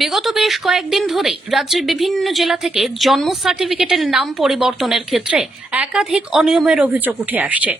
বিগত বেশ কয়েকদিন ধরেই রাজ্যের বিভিন্ন জেলা থেকে জন্ম সার্টিফিকেটের নাম পরিবর্তনের ক্ষেত্রে একাধিক অনিয়মের অভিযোগ উঠে আসছে।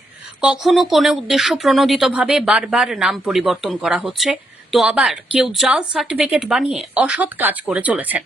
কখনো কোনো উদ্দেশ্য প্রণোদিতভাবে বারবার নাম পরিবর্তন করা হচ্ছে, তো আবার কেউ জাল সার্টিফিকেট বানিয়ে অসৎ কাজ করে চলেছেন।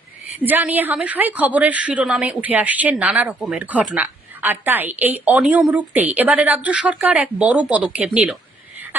যা নিয়ে হামেশাই খবরের শিরোনামে উঠে আসছে নানা রকমের ঘটনা। আর তাই এই অনিয়ম রুখতেই এবারে রাজ্য সরকার এক বড় পদক্ষেপ নিল।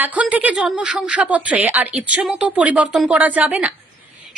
এখন থেকে জন্ম শংসাপত্রে আর ইচ্ছে মতো পরিবর্তন করা যাবে না।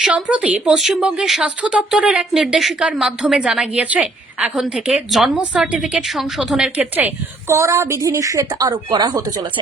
সম্প্রতি পশ্চিমবঙ্গের স্বাস্থ্য দপ্তরের এক নির্দেশিকার মাধ্যমে জানা গিয়েছে, এখন থেকে জন্ম সার্টিফিকেট সংশোধনের ক্ষেত্রে কড়া বিধিনিষেধ আরোপ করা হতে চলেছে।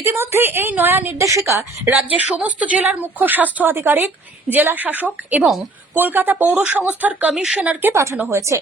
ইতিমধ্যে এই নয়া নির্দেশিকা রাজ্যের সমস্ত জেলার মুখ্য স্বাস্থ্য আধিকারিক, জেলা শাসক এবং কলকাতা পৌর সংস্থার কমিশনারকে পাঠানো হয়েছে।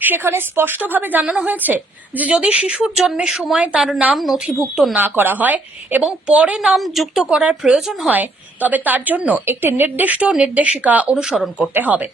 সেখানে স্পষ্টভাবে জানানো হয়েছে যে যদি শিশুর জন্মের সময় তার নাম নথিভুক্ত না করা হয় এবং পরে নাম যুক্ত করার প্রয়োজন হয়, তবে তার জন্য একটি নির্দিষ্ট নির্দেশিকা অনুসরণ করতে হবে।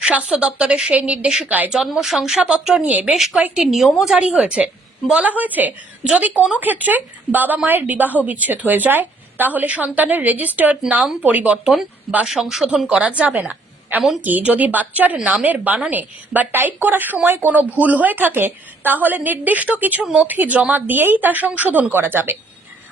স্বাস্থ্য দপ্তরের সেই নির্দেশিকায় জন্ম শংসাপত্র নিয়ে বেশ কয়েকটি নিয়মও জারি হয়েছে। বলা হয়েছে, যদি কোনো ক্ষেত্রে বাবা মায়ের বিবাহ বিচ্ছেদ হয়ে যায়, তাহলে সন্তানের রেজিস্টার্ড নাম পরিবর্তন বা সংশোধন করা যাবে না। এমনকি যদি বাচ্চার নামের বানানে বা টাইপ করার সময় কোনো ভুল হয়ে থাকে, তাহলে নির্দিষ্ট কিছু নথি জমা দিয়েই তা সংশোধন করা যাবে।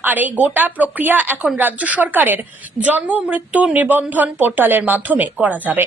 আর এই গোটা প্রক্রিয়া এখন রাজ্য সরকারের জন্ম মৃত্যু নিবন্ধন পোর্টালের মাধ্যমে করা যাবে।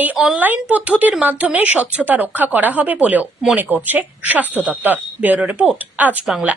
এই অনলাইন পদ্ধতির মাধ্যমে স্বচ্ছতা রক্ষা করা হবে বলেও মনে করছে স্বাস্থ্য দপ্তর। ব্যুরো রিপোর্ট, আজ বাংলা।